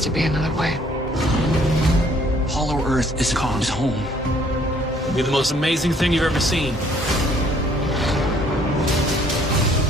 to be another way. Hollow Earth is Kong's home. Be the most amazing thing you've ever seen.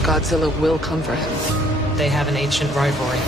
Godzilla will come for him. They have an ancient rivalry.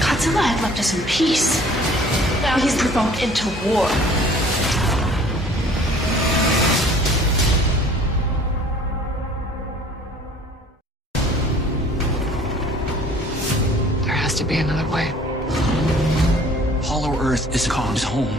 Godzilla had left us in peace. Now he's provoked into war. Has to be another way. Hollow Earth is Kong's home.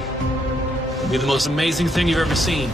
Be the most amazing thing you've ever seen.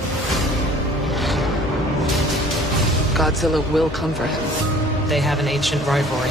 Godzilla will come for him. They have an ancient rivalry.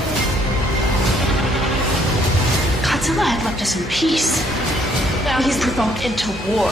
Godzilla had left us in peace. Now he's provoked into war.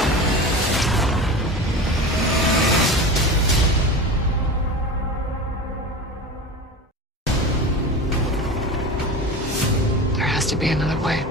Has to be another way.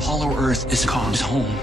Hollow Earth is Kong's home.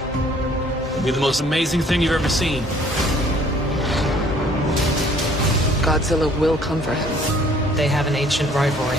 It'll Be the most amazing thing you've ever seen. Godzilla will come for him. They have an ancient rivalry.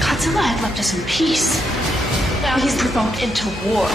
Godzilla had left us in peace. Now he's provoked into war.